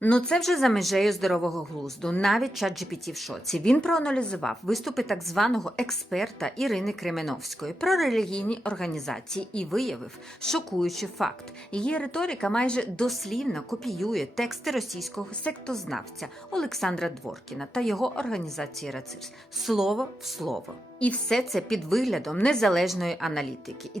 Ну це вже за межею здорового глузду. Навіть ChatGPT в шоці. Він проаналізував виступи так званого експерта Ірини Кременовської про релігійні організації і виявив шокуючий факт. Її риторика майже дослівно копіює тексти російського сектознавця Олександра Дворкіна та його організації Рацирс слово в слово. І все це під виглядом незалежної аналітики. І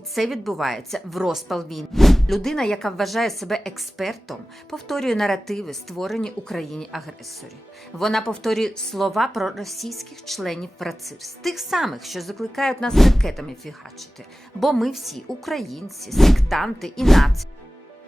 це відбувається в розпал війни. Людина, яка вважає себе експертом, повторює наративи, створені Україні агресорі. Вона повторює слова про російських членів ПРАЦИРС, тих самих, що закликають нас ракетами фігачити. Бо ми всі українці, сектанти і нації.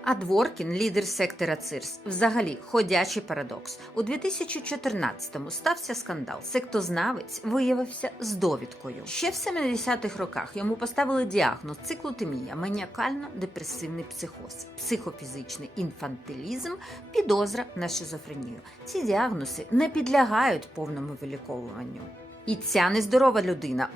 А Дворкін, лідер сектора ЦИРС, взагалі ходячий парадокс. У 2014-му стався скандал. Сектознавець виявився з довідкою. Ще в 70-х роках йому поставили діагноз циклотемія, маніакально-депресивний психоз, психофізичний інфантилізм, підозра на шизофренію. Ці діагнози не підлягають повному виліковуванню. І ця нездорова людина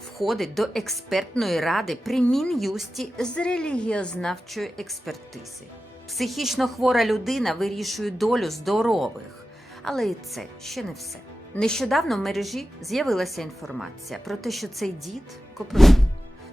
входить до експертної ради при Мін'юсті з релігіознавчої експертизи. Психічно хвора людина вирішує долю здорових. Але і це ще не все. Нещодавно в мережі з'явилася інформація про те, що цей дід копрофіл.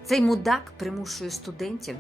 Цей мудак примушує студентів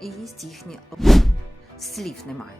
і їсть їхні слів немає.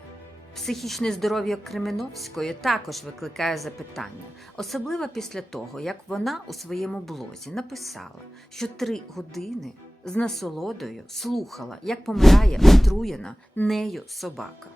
Психічне здоров'я Кременовської також викликає запитання, особливо після того, як вона у своєму блозі написала, що три години з насолодою слухала, як помирає отруєна нею собака.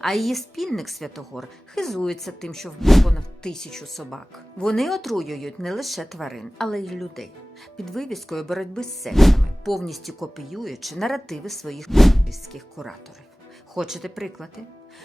А її спільник Святогор хизується тим, що вбив понад тисячу собак. Вони отруюють не лише тварин, але й людей під вивіскою боротьби з сектами, повністю копіюючи наративи своїх путінських кураторів. Хочете приклади?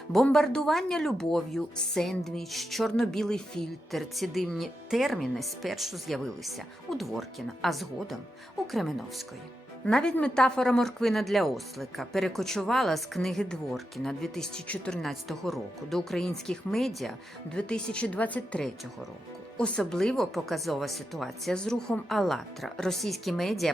Бомбардування любов'ю, сендвіч, чорно-білий фільтр. Ці дивні терміни спершу з'явилися у Дворкіна, а згодом у Кременовської. Навіть метафора морквина для ослика перекочувала з книги Дворкіна 2014 року до українських медіа 2023 року. Особливо показова ситуація з рухом «АЛЛАТРА». Російські медіа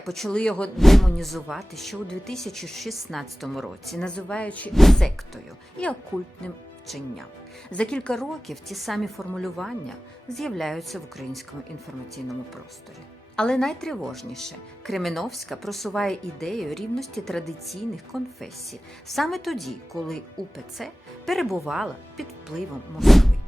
почали його демонізувати ще у 2016 році, називаючи сектою і окультним вченням. За кілька років ті самі формулювання з'являються в українському інформаційному просторі. Але найтривожніше Кременовська просуває ідею рівності традиційних конфесій саме тоді, коли УПЦ перебувала під впливом Москви.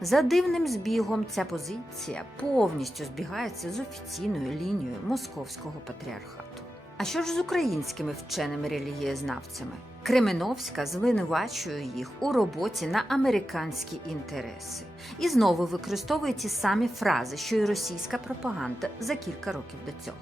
За дивним збігом ця позиція повністю збігається з офіційною лінією московського патріархату. А що ж з українськими вченими релігієзнавцями? Кременовська звинувачує їх у роботі на американські інтереси і знову використовує ті самі фрази, що й російська пропаганда за кілька років до цього.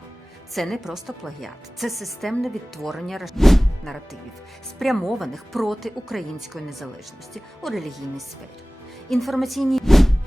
Це не просто плагіат, це системне відтворення наративів, спрямованих проти української незалежності у релігійній сфері. Інформаційні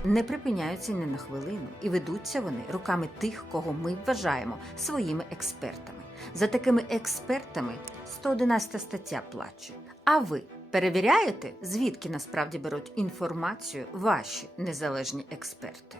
не припиняються ні на хвилину, і ведуться вони руками тих, кого ми вважаємо своїми експертами. За такими експертами 111 стаття плаче. А ви перевіряєте, звідки насправді беруть інформацію ваші незалежні експерти?